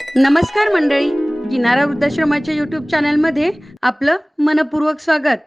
नमस्कार मंडळी. किनारा वृद्धाश्रमाच्या युट्यूब चॅनलमध्ये आपलं मनपूर्वक स्वागत.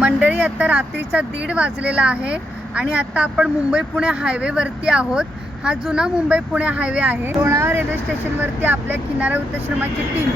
मंडळी आता रात्रीचा दीड वाजलेला आहे आणि आता आपण मुंबई पुणे हायवेवरती आहोत. हा जुना मुंबई पुणे हायवे आहे. लोणावळा रेल्वे स्टेशनवरती आपल्या किनारा वृद्धाश्रमाची टीम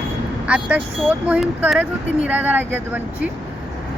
आता शोध मोहीम करत होती निराधार आजीआजोबांची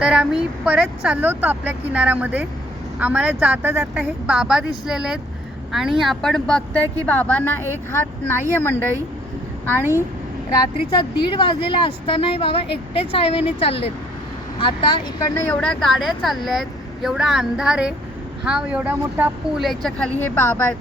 तर आम्ही परत चाललो होतो आपल्या किनाऱ्यामध्ये. आम्हाला जाता जाता हे बाबा दिसलेले आहेत. आणि आपण बघतोय की बाबांना एक हात नाही आहे मंडळी. आणि रात्रीचा दीड वाजलेला असतानाही बाबा एकटेच हायवेने चाललेत. आता इकडनं एवढ्या गाड्या चालल्या आहेत एवढा अंधार आहे. हा एवढा मोठा पूल याच्या खाली हे बाबा आहेत.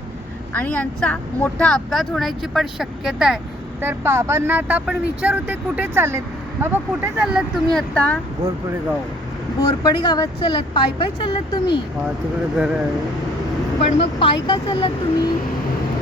आणि यांचा मोठा अपघात होण्याची पण शक्यता आहे. तर बाबांना आता आपण विचारू ते कुठे चाललेत? बाबा कुठे चाललात तुम्ही आता? गोरपडे गाव. घोरपडी गावात चाललात पायी पायी चाललात तुम्ही? तिकडे घर आहे. पण मग पायी का चाललात तुम्ही?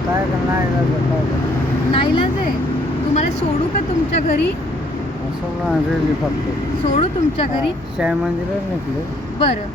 काय करणार आहे ना काय करणार नाईलाज आहे? तुम्हाला सोडू का तुमच्या घरी? असं ना रेल्वे फक्त. सोडू तुमच्या घरी? शाय मंदिरात निघले. बरं.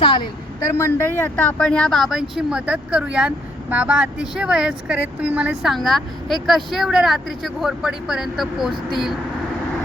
चालेल. तर मंडळी आता आपण ह्या बाबांची मदत करूयात. बाबा अतिशय वयस्कर आहेत तुम्ही मला सांगा हे कसे एवढे रात्रीचे घोरपडीपर्यंत पोचतील?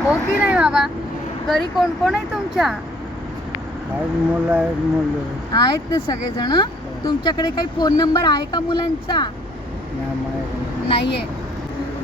हो की नाही बाबा? घरी कोण कोण आहे तुमच्या? काय मुलं आहेत मुलं. आहेत ना सगळेजण तुमच्याकडे काही फोन नंबर आहे का मुलांचा? नाहीये.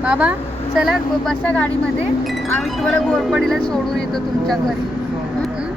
बाबा चला बसा गाडीमध्ये. आम्ही तुम्हाला घोरपडीला सोडून येतो तुमच्या घरी. हं?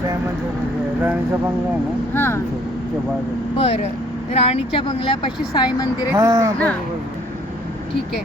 शाय मंदिर राणीचा बंगला आहे ना? हा. बरं. राणीच्या बंगल्यापाशी साई मंदिर आहे हा ना? ठीक आहे.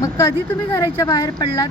मग कधी तुम्ही घराच्या बाहेर पडलात?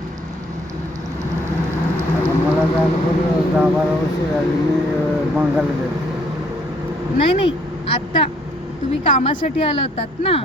मला दहा बारा वर्ष झाली मी अं, बंगालला गेलो. नाही नाही. आता तुम्ही कामासाठी आला होतात ना?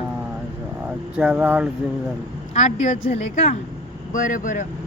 चार आठ दिवस झाले. आठ दिवस झाले का? बरं बरं.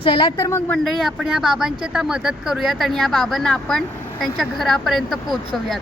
चला तर मग मंडळी आपण या बाबांची आता मदत करूयात आणि या बाबांना आपण त्यांच्या घरापर्यंत पोहोचवूयात.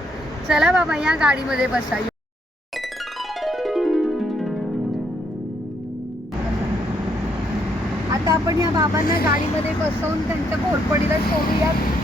चला बाबा या गाडीमध्ये बसा. आता आपण या बाबांना गाडीमध्ये बसवून त्यांच्या घोरपडीला सोडूयात.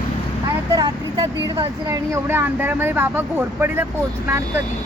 काय आता रात्रीचा दीड वाजला आणि एवढ्या अंधारामध्ये बाबा घोरपडीला पोहोचणार कधी?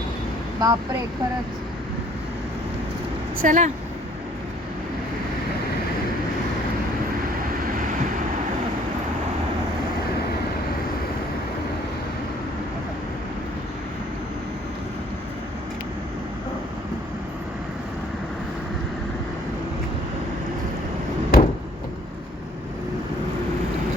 बापरे खरंच. चला.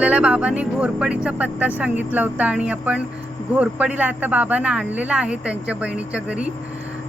आपल्याला बाबांनी घोरपडीचा पत्ता सांगितला होता आणि आपण घोरपडीला आता बाबांना आणलेला आहे त्यांच्या बहिणीच्या घरी.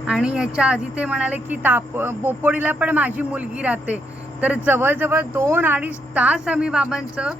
आणि ह्याच्या आधी ते म्हणाले की ताप बोपोडीला पण माझी मुलगी राहते. तर जवळजवळ दोन अडीच तास आम्ही बाबांचं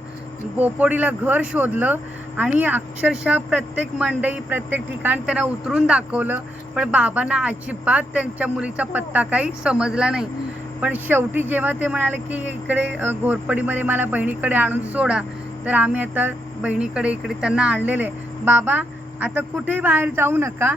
बोपोडीला घर शोधलं आणि अक्षरशः प्रत्येक मंडई प्रत्येक ठिकाण त्यांना उतरून दाखवलं. पण बाबांना अजिबात त्यांच्या मुलीचा पत्ता काही समजला नाही. पण शेवटी जेव्हा ते म्हणाले की इकडे घोरपडीमध्ये मला बहिणीकडे आणून सोडा तर आम्ही आता बहिणीकडे इकडे त्यांना आणलेले. बाबा आता कुठेही बाहेर जाऊ नका.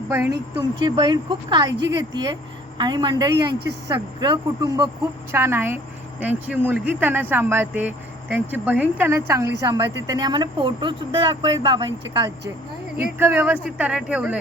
बहिणी तुमची बहीण खूप काळजी घेते आणि मंडळी यांची सगळं कुटुंब खूप छान आहे. त्यांची मुलगी त्यांना सांभाळते. त्यांची बहीण त्यांना चांगली सांभाळते. त्यांनी आम्हाला फोटो सुद्धा दाखवले बाबांचे कालचे. इतकं व्यवस्थित त्यांना ठेवलंय.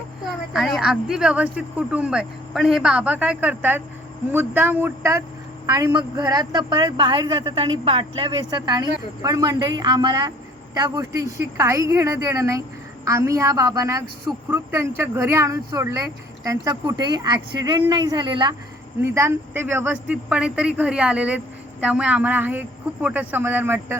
आणि अगदी व्यवस्थित कुटुंब आहे. पण हे बाबा काय करतात? मुद्दाम उठतात आणि मग घरातनं परत बाहेर जातात आणि बाटल्या वेचतात आणि पण मंडळी आम्हाला त्या गोष्टींशी काही घेणं देणं नाही. आम्ही ह्या बाबांना सुखरूप त्यांच्या घरी आणून सोडले त्यांचा कुठेही ॲक्सिडेंट नाही झालेला. निदान ते व्यवस्थितपणे तरी घरी आलेले आहेत. त्यामुळे आम्हाला हे खूप मोठं समाधान वाटतं.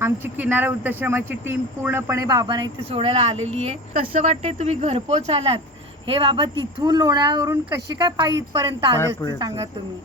आमची किनारा वृद्धाश्रमाची टीम पूर्णपणे बाबांना इथे सोडायला आलेली आहे. कसं वाटते तुम्ही घरपोच आलात हे बाबा तिथून लोण्यावरून कशी काय पायी इथपर्यंत आले असते सांगा तुम्ही?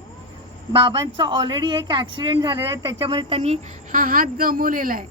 बाबांचा ऑलरेडी एक ऍक्सिडेंट झालेला आहे. त्याच्यामध्ये त्यांनी हा हात गमावलेला आहे.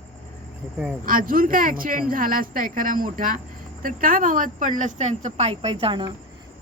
अजून काय ऍक्सिडेंट झाला असता एखादा मोठा? तर काय भावात पडलं असतं त्यांचं पायी पायी जाणं?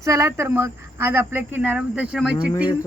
चला तर मग आज आपल्या किनारा वृद्धाश्रमाची टीम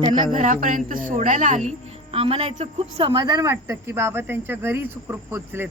त्यांना घरापर्यंत म्हणजे. सोडायला. आली. आम्हाला याचं खूप समाधान वाटतं की बाबा त्यांच्या घरी सुखरूप पोचलेत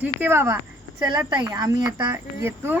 ठीक आहे बाबा. चला ताई आम्ही आता येतो.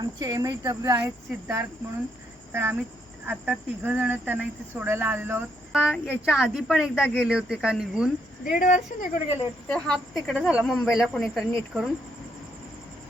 आमचे एम एच डब्ल्यू आहेत सिद्धार्थ म्हणून. तर आम्ही आता तिघ जण त्यांना इथे सोडायला आलेलो आहोत. याच्या आधी पण एकदा गेले होते का निघून? दीड वर्ष निघून गेले होते. ते हात तिकडे झाला मुंबईला कोणीतरी नीट करून.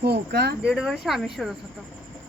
हो का? दीड वर्ष आम्ही शोधत होतो.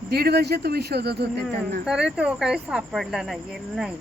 दीड वर्ष तुम्ही शोधत होते त्यांना? तरी तो काही सापडला नाहीये नाही.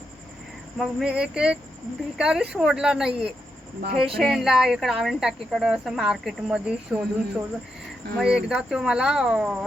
मग मी एक एक भिकारी सोडला नाहीये. फेशनला इकडं आव्हान टाकीकडं असं मार्केटमध्ये शोधून. शोधून मग. एकदा तो मला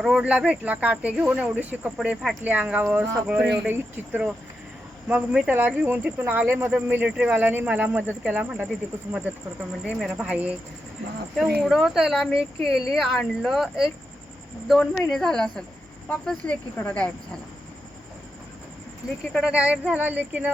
रोडला भेटला काटे घेऊन एवढीशी कपडे फाटले अंगावर सगळं. एवढं चित्र मग मी त्याला घेऊन तिथून आले मग मिलिटरीवाल्यानी मला मदत केला म्हणला तिथे कुठं मदत करतो म्हणजे मेरा भाई आहे. तेवढं त्याला मी केली आणलं एक दोन महिने झाला असेल वापस लेकीकडं गायब झाला लेकीकडं गायब झाला लेकीन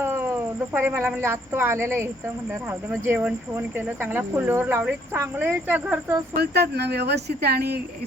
दुपारी मला म्हणले आत तो आलेला आहे इथं. म्हणलं राहू दे. मग जेवण फोन केलं चांगला फुलवर लावले. चांगले त्या घरचं. बोलतात ना व्यवस्थित आणि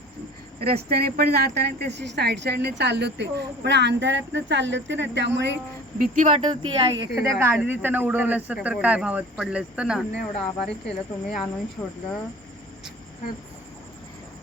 रस्त्याने पण जाताना तसे साईड साईडने चालले होते. हो, पण अंधारात चालले होते ना त्यामुळे भीती वाटत होती एखाद्या गाडीने त्यांना. उडवलं असतं तर काय. भावत पडलं असतं ना. एवढं आभारी केलं तुम्ही आणून.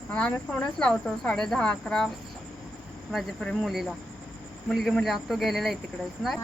आणि आम्ही फोनच लावतो साडे दहा अकरा वाजेपर्यंत मुलीला. मुलगी म्हणजे आता तो गेलेला आहे तिकडेच ना?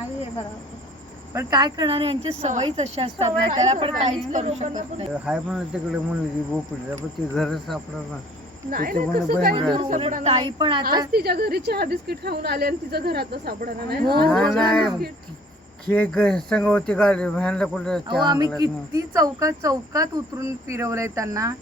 पण काय करणार यांच्या सवयीच अशा असतात ना त्याला पण काहीच करू शकत नाही. हाय म्हणून तिकडे मुलगी बोपडीला पण ती घरच सापडणार ना. नाही त्याच्यामुळे नाही, तसं बहीण काही राहते. घर सापडणार. ताई नाही. पण आता आज तिच्या घरी चहा बिस्किट खाऊन आले आणि तिचं घरात सापडणार नाही. हो, आज नाही, चहा नाही. बिस्किट. हे ग- संग होती गाडी ह्यांना कुठे अहो आम्ही किती चौकात चौकात उतरून फिरवलंय त्यांना.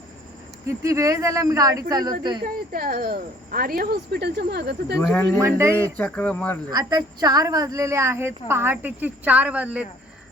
किती वेळ झाला मी गाडी चालवतोय? अं, आर्या हॉस्पिटलच्या मागं? तर त्यांची ह्यांनी मंडळी- चक्र मारले. आता चार वाजलेले आहेत पहाटेचे चार वाजलेत.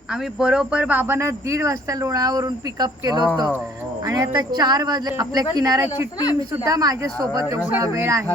आम्ही बरोबर बाबांना दीड वाजता लोणावरून पिकअप केलं हो, होतं. आणि आता चार वाजले. आपल्या किनाऱ्याची टीम सुद्धा माझ्या सोबत एवढा वेळ आहे.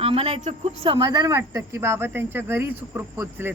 आम्हाला याचं खूप समाधान वाटतं की बाबा त्यांच्या घरी सुखरूप पोचलेत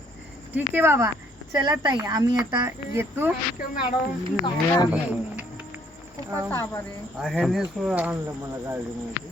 ठीक आहे बाबा. चला ताई आम्ही आता येतो. मॅडम खूपच आहे. ह्याने आणलं मला गाडीमध्ये